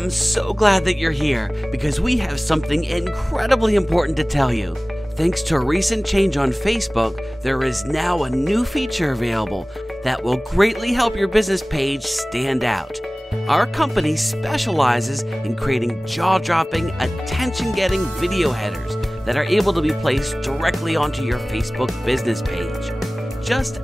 I'm so glad that you're here because we have something incredibly important to tell you. Thanks to a recent change on Facebook, there is now a new feature available that will greatly help your business page stand out. Our company specializes in creating jaw dropping, attention getting video headers that are able to be placed directly onto your Facebook business page. Just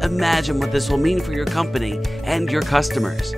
imagine what this will mean for your company and your customers.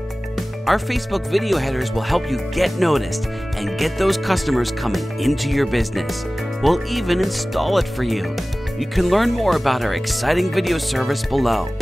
Our Facebook video headers will help you get noticed and get those customers coming into your business. We'll even install it for you. You can learn more about our exciting video service below.